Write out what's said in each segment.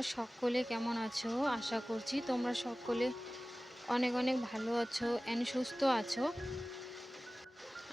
তোমরা সকলে কেমন আছো? আশা করছি তোমরা সকলে অনেক অনেক ভালো আছো অ্যান্ড সুস্থ আছো।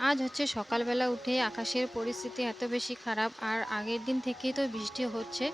আজ হচ্ছে সকালবেলা উঠে আকাশের পরিস্থিতি এত বেশি খারাপ আর আগের দিন থেকেই তো বৃষ্টি হচ্ছে,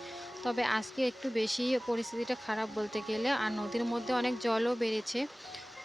তবে আজকে একটু বেশি পরিস্থিতিটা খারাপ বলতে গেলে আর নদীর মধ্যে অনেক জলও বেড়েছে।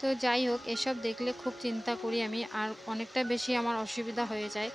তো যাই হোক, এসব দেখলে খুব চিন্তা করি আমি আর অনেকটা বেশি আমার অসুবিধা হয়ে যায়।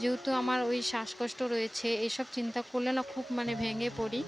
যেহেতু আমার ওই শ্বাসকষ্ট রয়েছে, এসব চিন্তা করলে না খুব মানে ভেঙে পড়ি।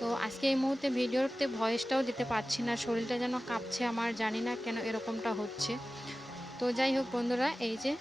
তো আজকে এই মুহূর্তে ভিডিওতে ভয়েসটাও দিতে পারছি না, শরীরটা যেন কাঁপছে আমার, জানি না কেন এরকমটা হচ্ছে। তো যাই হোক বন্ধুরা, এই যে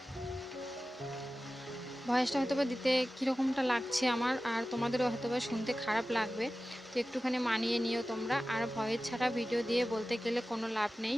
ভয়েসটা হয়তো বা দিতে কীরকমটা লাগছে আমার, আর তোমাদেরও হয়তো বা শুনতে খারাপ লাগবে। তো একটুখানি মানিয়ে নিও তোমরা, আর ভয়েস ছাড়া ভিডিও দিয়ে বলতে গেলে কোনো লাভ নেই।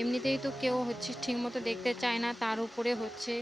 এমনিতেই তো কেউ হচ্ছে ঠিকমতো দেখতে চায় না, তার উপরে হচ্ছে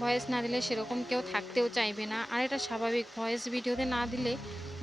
ভয়েস না দিলে সেরকম কেউ থাকতেও চাইবে না। আর এটা স্বাভাবিক, ভয়েস ভিডিওতে না দিলে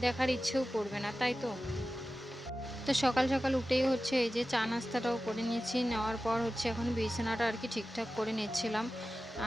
দেখার ইচ্ছেও করবে না, তাই তো? তো সকাল সকাল উঠেই হচ্ছে এই যে চা নাস্তাটাও করে নিয়েছি, নেওয়ার পর হচ্ছে এখন বিছানাটা আর কি ঠিকঠাক করে নিচ্ছিলাম।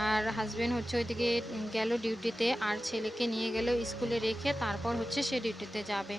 আর হাজব্যান্ড হচ্ছে ওইদিকে গেল ডিউটিতে, আর ছেলেকে নিয়ে গেল স্কুলে রেখে তারপর হচ্ছে সে ডিউটিতে যাবে।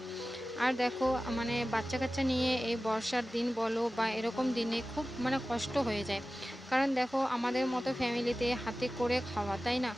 আর দেখো মানে বাচ্চা কাচ্চা নিয়ে এই বর্ষার দিন বলো বা এরকম দিনে খুব মানে কষ্ট হয়ে যায়। কারণ দেখো আমাদের মতো ফ্যামিলিতে হাতে করে খাওয়া, তাই না?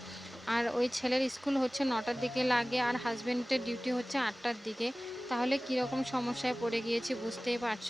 আর ওই ছেলের স্কুল হচ্ছে নটার দিকে লাগে আর হাজব্যান্ডের ডিউটি হচ্ছে আটটার দিকে। তাহলে কীরকম সমস্যায় পড়ে গিয়েছি বুঝতেই পারছ?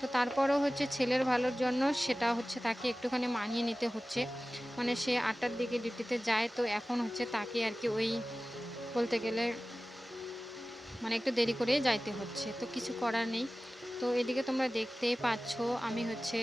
তো তারপরেও হচ্ছে ছেলের ভালোর জন্য সেটা হচ্ছে তাকে একটুখানি মানিয়ে নিতে হচ্ছে। মানে সে আটটার দিকে ডিউটিতে যায়, তো এখন হচ্ছে তাকে আর কি ওই বলতে গেলে মানে একটু দেরি করে যাইতে হচ্ছে। তো কিছু করার নেই। তো এদিকে তোমরা দেখতেই পাচ্ছ, আমি হচ্ছে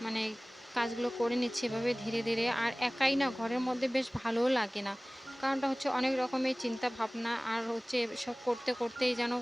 মানে কাজগুলো করে নিচ্ছি এভাবে ধীরে ধীরে। আর একাই না, ঘরের মধ্যে বেশ ভালোও লাগে না। কারণটা হচ্ছে অনেক রকমের চিন্তা ভাবনা আর হচ্ছে সব করতে করতেই যেন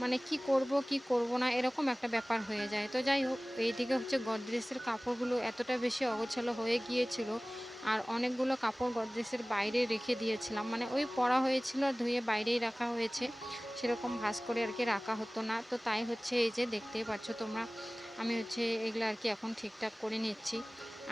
মানে কি করব কি করব না এরকম একটা ব্যাপার হয়ে যায়। তো যাই হোক, এইদিকে হচ্ছে গডরেজের কাপড়গুলো এতটা বেশি অগোছালো হয়ে গিয়েছিল আর অনেকগুলো কাপড় গডরেজের বাইরে রেখে দিয়েছিলাম। মানে ওই পরা হয়েছিল, ধুয়ে বাইরেই রাখা হয়েছে। সেরকম ভাস করে আর কি রাখা হতো না। তো তাই হচ্ছে এই যে দেখতেই পাচ্ছ তোমরা আমি হচ্ছে এগুলো আর কি এখন ঠিকঠাক করে নিচ্ছি।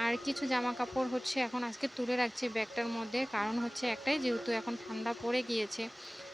আর কিছু জামা কাপড় হচ্ছে এখন আজকে তুলে রাখছি ব্যাগটার মধ্যে। কারণ হচ্ছে একটাই যেহেতু এখন ঠান্ডা পড়ে গিয়েছে,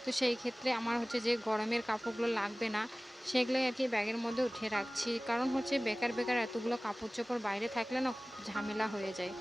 তো সেই ক্ষেত্রে আমার হচ্ছে যে গরমের কাপড়গুলো লাগবে না, সেগুলোই আর কি ব্যাগের মধ্যে উঠে রাখছি। কারণ হচ্ছে বেকার বেকার এতগুলো কাপড় চোপড় বাইরে থাকলে না ঝামেলা হয়ে যায়।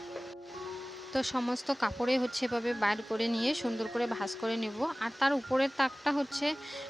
তো সমস্ত কাপড়ে হচ্ছে এভাবে বার করে নিয়ে সুন্দর করে ভাঁজ করে নেব। আর তার উপরের তাকটা হচ্ছে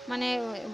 মানে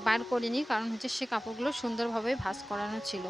বার করে নিই কারণ হচ্ছে সে কাপড়গুলো সুন্দরভাবে ভাঁজ করানো ছিল।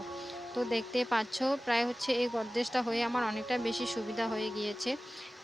তো দেখতে পাচ্ছ প্রায় হচ্ছে এই গদ্রেজটা হয়ে আমার অনেকটা বেশি সুবিধা হয়ে গিয়েছে।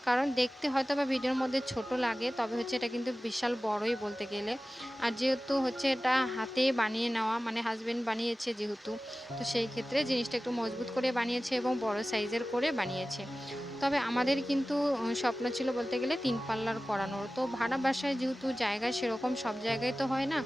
কারণ দেখতে হয়তো বা ভিডিওর মধ্যে ছোট লাগে, তবে হচ্ছে এটা কিন্তু বিশাল বড়ই বলতে গেলে। আর যেহেতু হচ্ছে এটা হাতে বানিয়ে নেওয়া মানে হাজব্যান্ড বানিয়েছে যেহেতু, তো সেই ক্ষেত্রে জিনিসটা একটু মজবুত করে বানিয়েছে এবং বড় সাইজের করে বানিয়েছে। তবে আমাদের কিন্তু স্বপ্ন ছিল বলতে গেলে তিন পাল্লার করানোর। তো ভাড়া বাসায় যেহেতু জায়গায় সেরকম সব জায়গায় তো হয় না,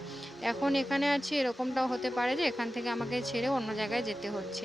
এখন এখানে আছি এরকমটাও হতে পারে যে এখান থেকে আমাকে ছেড়ে অন্য জায়গায় যেতে হচ্ছে।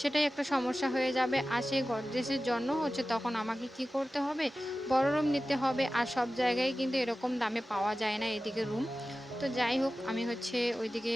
সেটাই একটা সমস্যা হয়ে যাবে। আর সেই গডরেজের জন্য হচ্ছে তখন আমাকে কি করতে হবে বড় রুম নিতে হবে, আর সব জায়গায় কিন্তু এরকম দামে পাওয়া যায় না এদিকে রুম তো যাই হোক, আমি হচ্ছে ওইদিকে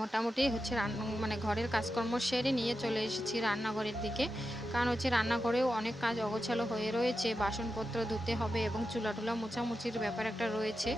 মোটামুটি হচ্ছে রান্না মানে ঘরের কাজকর্ম সেরে নিয়ে চলে এসেছি রান্নাঘরের দিকে। কারণ হচ্ছে রান্নাঘরেও অনেক কাজ অগোছালো হয়ে রয়েছে, বাসনপত্র ধুতে হবে এবং চুলা টুলা মোছামুছির ব্যাপার একটা রয়েছে।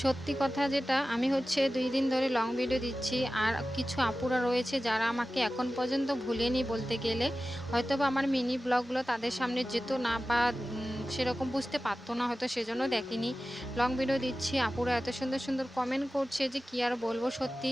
সত্যি কথা যেটা, আমি হচ্ছে দুই দিন ধরে লং ভিডিও দিচ্ছি, আর কিছু আপুরা রয়েছে যারা আমাকে এখন পর্যন্ত ভুলেনি বলতে গেলে হয়তো আমার মিনি ব্লগগুলো তাদের সামনে যেত না বা সেরকম বুঝতে পারতো না, হয়তো সেজন্য দেখেনি। লং ভিডিও দিচ্ছি, আপুরা এত সুন্দর সুন্দর কমেন্ট করছে যে কি আর বলব সত্যি,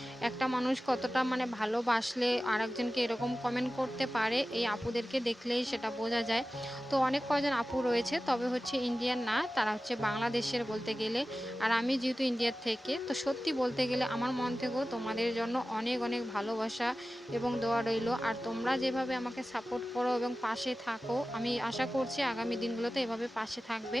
একটা মানুষ কতটা মানে ভালোবাসলে আর একজনকে এরকম কমেন্ট করতে পারে, এই আপুদেরকে দেখলেই সেটা বোঝা যায়। তো অনেক কজন আপু রয়েছে, তবে হচ্ছে ইন্ডিয়ান না, তারা হচ্ছে বাংলাদেশের বলতে গেলে। আর আমি যেহেতু ইন্ডিয়ার থেকে, তো সত্যি বলতে গেলে আমার মন থেকেও তোমাদের জন্য অনেক অনেক ভালোবাসা এবং দোয়া রইল। আর তোমরা যেভাবে আমাকে সাপোর্ট করো এবং পাশে থাকো, আমি আশা করছি আগামী দিনগুলোতে এভাবে পাশে থাকবে।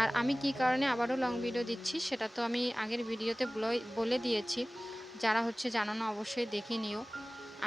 আর আমি কি কারণে আবারও লং ভিডিও দিচ্ছি, সেটা তো আমি আগের ভিডিওতে বলে দিয়েছি। যারা হচ্ছে জানো না, অবশ্যই দেখে নিও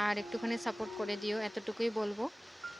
আর একটুখানি সাপোর্ট করে দিও, এতটুকুই বলব।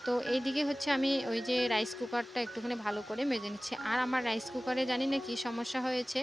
তো এইদিকে হচ্ছে আমি ওই যে রাইস কুকারটা একটুখানি ভালো করে মেজে নিচ্ছি। আর আমার রাইস কুকারে জানি না কী সমস্যা হয়েছে,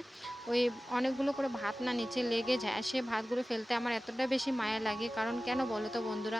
ওই অনেকগুলো করে ভাত না নিচে লেগে যায়, সে ভাতগুলো ফেলতে আমার এতটা বেশি মায়া লাগে। কারণ কেন বলো তো বন্ধুরা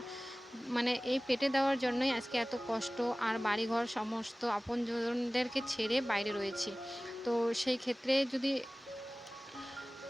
মানে এই পেটে দেওয়ার জন্যই আজকে এত কষ্ট আর বাড়িঘর সমস্ত আপনজনদেরকে ছেড়ে বাইরে রয়েছি। তো সেই ক্ষেত্রে যদি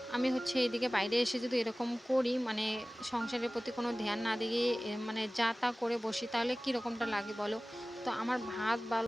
আমি হচ্ছে এইদিকে বাইরে এসে যদি এরকম করি মানে সংসারের প্রতি কোনো ধ্যান না দিয়ে মানে যা তা করে বসি, তাহলে কীরকমটা লাগে বলো? তো আমার ভাত বা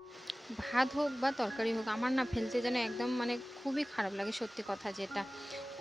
ভাত হোক বা তরকারি হোক, আমার না ফেলতে যেন একদম মানে খুবই খারাপ লাগে সত্যি কথা যেটা।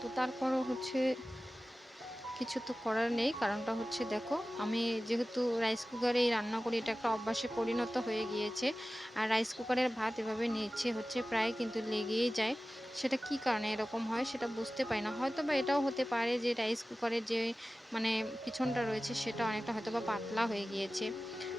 তো তারপরও হচ্ছে কিছু তো করার নেই। কারণটা হচ্ছে দেখো, আমি যেহেতু রাইস কুকারেই রান্না করি, এটা একটা অভ্যাসে পরিণত হয়ে গিয়েছে। আর রাইস কুকারের ভাত এভাবে নিচ্ছে হচ্ছে প্রায় কিন্তু লেগেই যায়। সেটা কি কারণে এরকম হয় সেটা বুঝতে পারি না। হয়তো বা এটাও হতে পারে যে রাইস কুকারের যে মানে পিছনটা রয়েছে সেটা অনেকটা হয়তো বা পাতলা হয়ে গিয়েছে।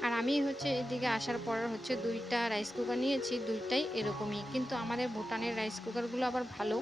আর আমি হচ্ছে এদিকে আসার পর হচ্ছে দুইটা রাইস কুকার নিয়েছি, দুইটাই এরকমই। কিন্তু আমাদের ভুটানের রাইস কুকারগুলো আবার ভালো।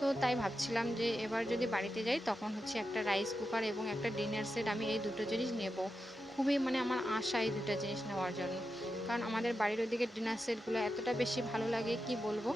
তো তাই ভাবছিলাম যে এবার যদি বাড়িতে যাই তখন হচ্ছে একটা রাইস কুকার এবং একটা ডিনার সেট আমি এই দুটো জিনিস নেব। খুবই মানে আমার আশা এই দুটো জিনিস নেওয়ার জন্য। কারণ আমাদের বাড়ির ওদিকে ডিনার সেটগুলো এতটা বেশি ভালো লাগে, কি বলব?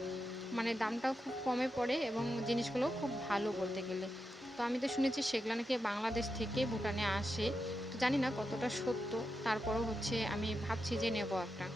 মানে দামটাও খুব কমে পড়ে এবং জিনিসগুলো খুব ভালো বলতে গেলে। তো আমি তো শুনেছি সেগুলো নাকি বাংলাদেশ থেকে ভুটানে আসে। তো জানি না কতটা সত্য, তারপরও হচ্ছে আমি ভাবছি যে নেব একটা।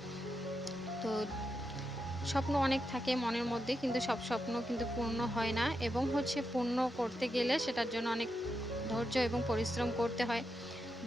তো স্বপ্ন অনেক থাকে মনের মধ্যে, কিন্তু সব স্বপ্ন কিন্তু পূর্ণ হয় না এবং হচ্ছে পূর্ণ করতে গেলে সেটার জন্য অনেক ধৈর্য এবং পরিশ্রম করতে হয়।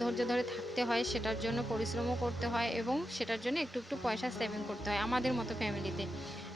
ধৈর্য ধরে থাকতে হয়, সেটার জন্য পরিশ্রমও করতে হয় এবং সেটার জন্য একটু একটু পয়সা সেভিং করতে হয় আমাদের মতো ফ্যামিলিতে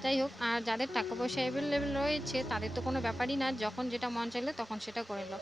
যাই হোক, আর যাদের টাকা পয়সা অ্যাভেলেবেল রয়েছে, তাদের তো কোনো ব্যাপারই না, যখন যেটা মন চাইলো তখন সেটা করে নিল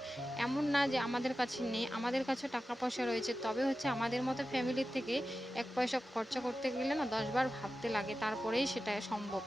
এমন না যে আমাদের কাছে নেই, আমাদের কাছে টাকা পয়সা রয়েছে, তবে হচ্ছে আমাদের মতো ফ্যামিলির থেকে এক পয়সা খরচা করতে গেলে না দশবার ভাবতে লাগে, তারপরেই সেটা সম্ভব।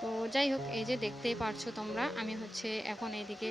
তো যাই হোক, এই যে দেখতেই পারছ তোমরা, আমি হচ্ছে এখন এইদিকে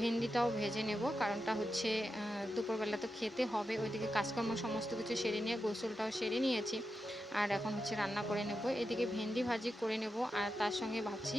ভেন্ডিটাও ভেজে নেব, কারণটা হচ্ছে দুপুরবেলা তো খেতে হবে, ওইদিকে কাজকর্ম সমস্ত কিছু সেরে নিয়ে, গোসলটাও সেরে নিয়েছি, আর এখন হচ্ছে রান্না করে নেব। এদিকে ভেন্ডি ভাজি করে নেব, আর তার সঙ্গে ভাবছি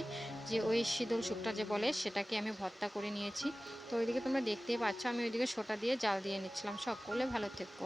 যে ওই শীতল শুকটা যে বলে, সেটাকে আমি ভর্তা করে নিয়েছি। তো ওইদিকে তোমরা দেখতেই পাচ্ছ, আমি ওইদিকে সোটা দিয়ে জাল দিয়ে নিচ্ছিলাম, সকলে ভালো থেকো।